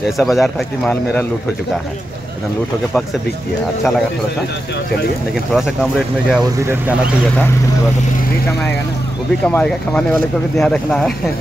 जैसा बाज़ार था कि माल मेरा लूट हो चुका है। एकदम लूट होकर पक से बिक गया अच्छा लगा थोड़ा सा। चलिए लेकिन थोड़ा सा कम रेट में गया और भी रेट जाना चाहिए था। लेकिन थोड़ा सा भी कमाएगा ना। वो भी कमाएगा। कमाने वाले को भी ध्यान रखना है।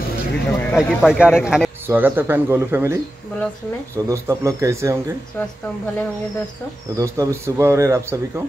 ताकि पैकार है खाने। स्वागत है फ़ैन गोलू फैमिली। ब्लॉग्स में। तो दोस्तों आप लोग कैसे होंगे? स्वस्थ हम भले होंगे दोस्तों। तो दोस्तों अभी सुबह हो रहे आप सभी को।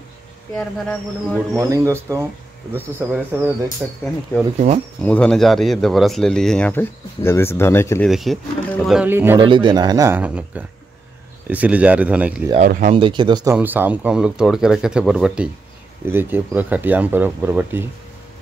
प्यार भरा गुड मॉर्निंग गुड मॉर्निंग दोस्तों। तो दोस्तों सवेरे सवेरे देख सकते हैं कि और की माँ मुँह धोने जा रही है दो बरस ले ली है यहाँ पे। जल्दी से धोने के लिए देखिए मतलब मोड़ोली देना देना है ना हम लोग का। इसीलिए जा रही धोने के लिए। और हम देखिए दोस्तों हम शाम को हम लोग तोड़ के रखे थे बरबट्टी ये देखिए पूरा खटिया में पर बरबट्टी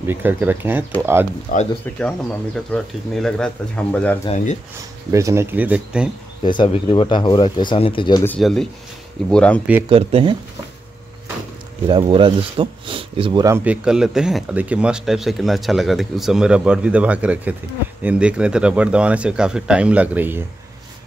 बिखर के रखे हैं। तो आज आज दोस्तों क्या हो ना मम्मी का थोड़ा ठीक नहीं लग रहा है तो हम बाज़ार जाएँगे बेचने के लिए। देखते हैं कैसा बिक्री बटा हो रहा है कैसा नहीं तो जल्दी से जल्दी ये बोरा में पैक करते हैं। हीरा बोरा दोस्तों। इस बोरा में पैक कर लेते हैं। और देखिए, मस्त टाइप से कितना अच्छा लग रहा है। देखिए, उस समय रबड़ भी दबा के रखे थे। लेकिन देख रहे थे, रबड़ दबाने से काफ़ी टाइम लग रही है।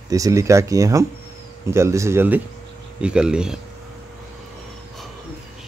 तो इसीलिए क्या किए हम? जल्दी से जल्दी ये कर लिए हैं।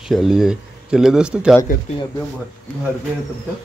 चलिए चलिए दोस्तों, क्या करते हैं अभी हम? भर गए हैं तब तक।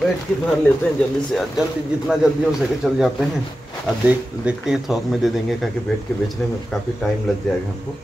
बैठ के भर लेते हैं जल्दी से। जल्दी, जितना जल्दी हो सके चल जाते हैं। अब देख, देखते हैं थोक में दे देंगे, क्या बैठ के बेचने में काफ़ी टाइम लग जाएगा हमको।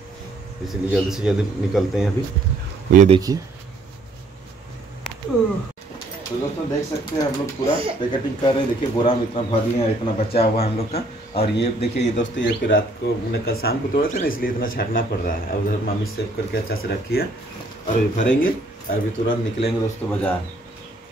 इसलिए जल्दी से जल्दी निकलते हैं अभी। तो ये देखिए। तो दोस्तों देख सकते हैं हम लोग पूरा पैकेटिंग कर रहे हैं। देखिए बोरा में इतना भर हैं इतना बचा हुआ है हम लोग का। और ये देखिए ये दोस्तों ये फिर रात को मैंने कल शाम को तोड़े थे ना इसलिए इतना छाटना पड़ रहा है। और उधर मामी सेव करके अच्छा से रखी है और अभी भरेंगे। और अभी तुरंत निकलेंगे दोस्तों बाज़ार।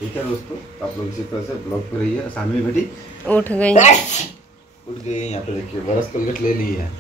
ठीक है दोस्तों? आप लोग इसी तरह से ब्लॉग पे रहिए। सामने बेटी उठ गई। उठ गई यहाँ पे देखिए बरस कोलगेट ले ली है।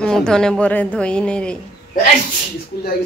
मुँह धोने बोरे धोई नहीं रही। स्कूल जाएगी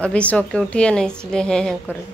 अभी सो के उठी है ना इसलिए हैं हैं कर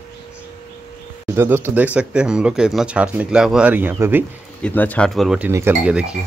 इधर दोस्तों देख सकते हैं हम लोग का इतना छाट निकला हुआ और यहाँ पे भी इतना छाट बरबटी निकल गया, देखिए।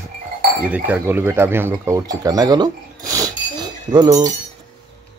ये देखिए गोलू बेटा भी हम लोग का उठ चुका ना, गोलू? गोलू,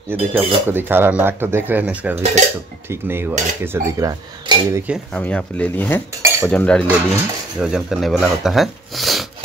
ये देखिए, आप लोग को दिखा रहा है। नाक तो देख रहे हैं ना, इसका अभी तक तो ठीक नहीं हुआ है, कैसे दिख रहा है। और ये देखिए, हम यहाँ पे ले लिए हैं, वज़न डाड़ी ले लिए हैं वज़न करने वाला होता है।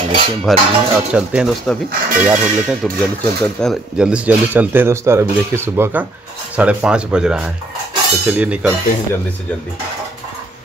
देखिए, भर लिए हैं और चलते हैं दोस्तों अभी। तैयार हो लेते हैं तो जल्दी चल, चलते हैं, जल्दी से जल्दी चलते हैं दोस्तों। और अभी देखिए, सुबह का साढ़े पाँच बज रहा है। तो चलिए, निकलते हैं जल्दी से जल्दी।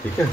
ठीक है?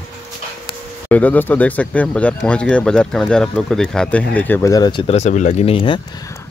तो इधर दोस्तों, देख सकते हैं, बाज़ार पहुँच गए बाज़ार का नज़ारा आप लोग को दिखाते हैं। देखिए, बाज़ार अच्छी तरह से अभी लगी नहीं है।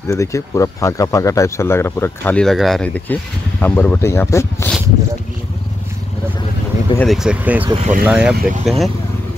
इधर देखिए, पूरा फांका फांका टाइप से लग रहा है, पूरा खाली लग रहा है। देखिए हम बरबटे यहाँ पे। यहीं पे है, देख सकते हैं, इसको खोलना है आप, देखते हैं।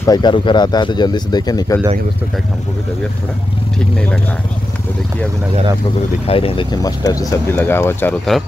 पैकार उकर आता है तो जल्दी से देखें निकल जाएँगे। दोस्तों, क्या हमको भी तबीयत थोड़ा ठीक नहीं लग रहा है। तो देखिए, अभी नज़ारा आप लोगों को दिखाई रहे हैं देखिए मस्त टाइप से सब्ज़ी लगा हुआ चारों तरफ़।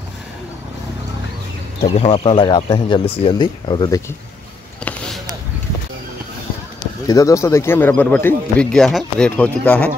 तभी हम अपना लगाते हैं जल्दी से जल्दी। और तो देखिए। इधर दोस्तों देखिए, मेरा बरबटी बिक गया है, रेट हो चुका है।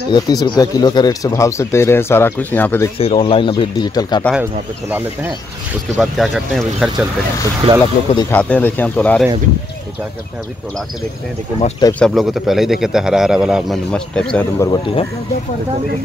इधर तीस रुपया किलो का रेट से भाव से दे रहे हैं सारा कुछ। यहाँ पे देखते हैं ऑनलाइन अभी डिजिटल काटा है यहाँ पे तोला लेते हैं। उसके बाद क्या करते हैं, अभी घर चलते हैं। तो फ़िलहाल आप लोग को दिखाते हैं, देखिए हम तोला रहे हैं अभी। क्या करते हैं अभी, तोला के देखते हैं। देखिए, मस्त टाइप से आप लोग तो पहले ही देखे थे, हरा हरा वाला मतलब मस्त टाइप से एकदम बरबटी है।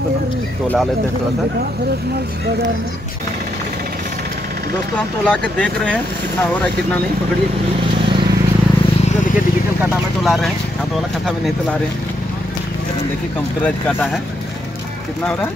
तो तोला लेते हैं थोड़ा सा। दोस्तों, हम तोला के देख रहे हैं, कितना हो रहा है, कितना नहीं, पकड़िए तो देखिए डिजिटल काटा में तो ला रहे हैं। तो वाला काटा में नहीं तो ला रहे हैं। तो देखिए कंप्यूटराइज काटा है। कितना हो रहा है?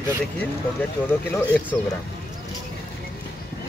इधर देखिए चौदह किलो एक सौ ग्राम।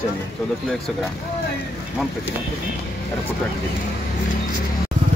चलिए, चौदह किलो एक सौ ग्राम।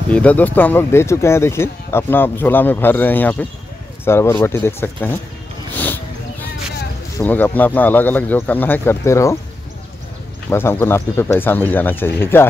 इधर दोस्तों हम लोग दे चुके हैं, देखिए, अपना झोला में भर रहे हैं यहाँ पे। सारा बरबटी देख सकते हैं। तुम लोग अपना अपना अलग अलग जो करना है, करते रहो। बस हमको नापी पे पैसा मिल जाना चाहिए, क्या?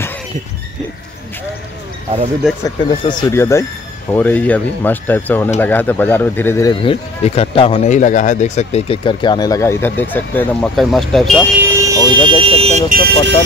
और अभी देख सकते हैं दोस्तों, सूर्योदय हो रही है अभी। मस्त टाइप से होने लगा है तो बाज़ार में धीरे धीरे भीड़ इकट्ठा होने ही लगा है। देख सकते हैं एक एक करके आने लगा। इधर देख सकते हैं मकई मस्त टाइप सा। और इधर देख सकते हैं दोस्तों, पटल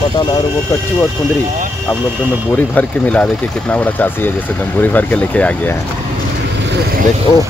पटल और वो कच्चू और कुंदरी आप लोग तो में बोरी भर के मिला देखिए कितना बड़ा चासी है, जैसे एकदम बोरी भर के लेके आ गया है। देख, ओह,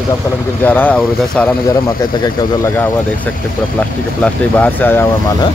इधर कलम गिर जा रहा है और उधर सारा नज़ारा मकई तक का उधर लगा हुआ, देख सकते हैं, पूरा प्लास्टिक प्लास्टिक बाहर से आया हुआ माल, है।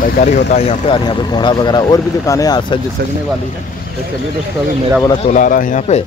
पैकारी होता है यहाँ पे, और यहाँ पे कोहड़ा वगैरह, और भी दुकानें सज, सजने वाली है। तो चलिए दोस्तों, अभी मेरा वाला तोला आ रहा है यहाँ पे।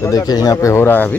तो देखिए, यहाँ पे हो रहा है अभी।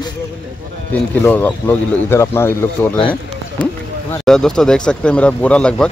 तीन किलो लोग इधर अपना लोग तोड़ रहे हैं। हम्म? तो दोस्तों, देख सकते हैं मेरा बोरा लगभग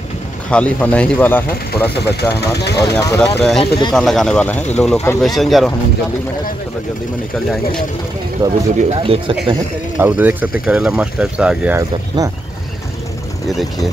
खाली होने ही वाला है। थोड़ा सा बच्चा है हमारा और यहाँ पे रख रहे हैं, यहीं पे दुकान लगाने वाले हैं। ये लोग लोकल बेचेंगे और हम जल्दी में है तो जल्दी में निकल जाएँगे। तो अभी दूरी देख सकते हैं। और उधर देख सकते हैं, करेला मस्त टाइप से आ गया है उधर, ना? ये देखिए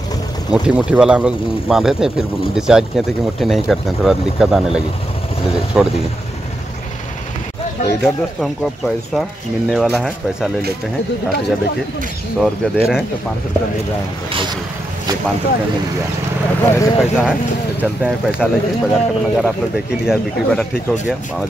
मुट्ठी मुट्ठी वाला हम लोग बांधे थे, फिर डिसाइड किए थे कि मुट्ठी नहीं करते हैं, थोड़ा दिक्कत आने लगी, इसलिए छोड़ दिए। तो इधर दोस्तों हमको पैसा मिलने वाला है, पैसा ले लेते हैं। काफ़ी देखिए, सौ रुपया दे रहे हैं तो पाँच सौ रुपया मिल रहा है। हमको देखिए। ये पाँच सौ रुपया मिल गया। और पहले से पैसा है तो चलते हैं पैसा लेके बाज़ार का तो नज़ारा आप लोग देख ही लिया बिक्री बाटा ठीक हो गया। और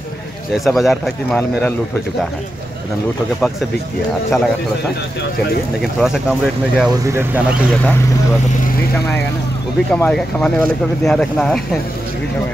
ऐसा बाज़ार था कि माल मेरा लूट हो चुका है एकदम लूट होकर पक से बिक गया। अच्छा लगा थोड़ा सा चलिए लेकिन थोड़ा सा कम रेट में गया और भी रेट जाना चाहिए था लेकिन थोड़ा सा भी कमाएगा ना। वो भी कमाएगा कमाने वाले को भी ध्यान रखना है।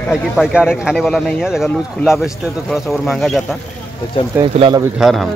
ताकि पैकार है खाने वाला नहीं है अगर लूज खुला बेचते तो थोड़ा सा और महँगा जाता। तो चलते हैं फ़िलहाल अभी घर हम।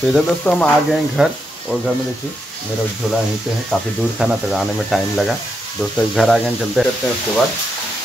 तो इधर दोस्तों हम आ गए हैं घर। और घर में देखिए मेरा झोला यहीं पे है काफ़ी दूर था ना तो आने में टाइम लगा। दोस्तों घर आ गए चलते रहते हैं उसके बाद।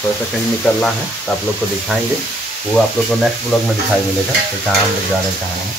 थोड़ा सा कहीं निकलना है तो आप लोग को दिखाएँगे। वो आप लोग को नेक्स्ट ब्लॉग में दिखाई मिलेगा तो कहाँ हम लोग जा रहे हैं कहाँ हैं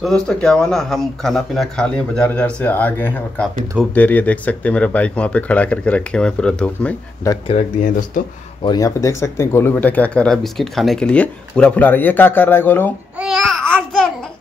सो दोस्तों क्या हुआ ना हम खाना पीना खा लिए बाज़ार बाज़ार से आ गए हैं और काफ़ी धूप दे रही है। देख सकते हैं मेरा बाइक वहाँ पे खड़ा करके रखे हुए हैं पूरा धूप में ढक के रख दिए हैं दोस्तों। और यहाँ पे देख सकते हैं गोलू बेटा क्या कर रहा है बिस्किट खाने के लिए पूरा फुला रहा है। ये क्या कर रहा है गोलू?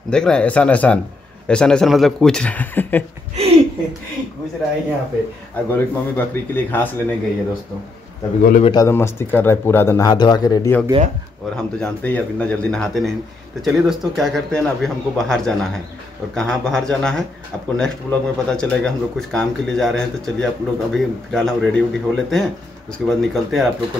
देख रहे हैं एहसान एहसान एहसान सर मतलब कुछ रहा है। कुछ रहा है यहाँ पे। और गोलू मम्मी बकरी के लिए घास लेने गई है दोस्तों। तभी गोलू बेटा तो मस्ती कर रहा है पूरा तो नहा धोवा के रेडी हो गया और हम तो जानते ही अब इतना जल्दी नहाते नहीं तो चलिए दोस्तों, क्या करते हैं ना, अभी हमको बाहर जाना है। और कहाँ बाहर जाना है? आपको नेक्स्ट ब्लॉग में पता चलेगा, हम लोग कुछ काम के लिए जा रहे हैं तो चलिए आप लोग अभी, फ़िलहाल हम रेडी वेडी हो लेते हैं। उसके बाद निकलते हैं आप लोग को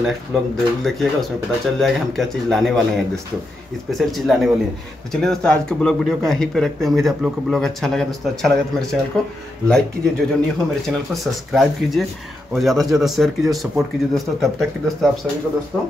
नेक्स्ट ब्लॉग ज़रूर देखिएगा, उसमें पता चल जाएगा हम क्या चीज़ लाने वाले हैं दोस्तों स्पेशल चीज़ लाने वाली है। तो चलिए दोस्तों, आज के ब्लॉग वीडियो का यहीं पे रखते हैं। उम्मीद है आप लोग को ब्लॉग अच्छा लगा, दोस्तों अच्छा लगा तो मेरे चैनल को लाइक कीजिए। जो जो न्यू हो मेरे चैनल को सब्सक्राइब कीजिए। और ज़्यादा से ज़्यादा शेयर कीजिए सपोर्ट कीजिए दोस्तों। तब तक की दोस्तों आप सभी को दोस्तों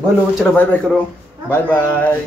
बोलो चलो बाय बाय करो। Bye bye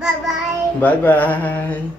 bye bye bye bye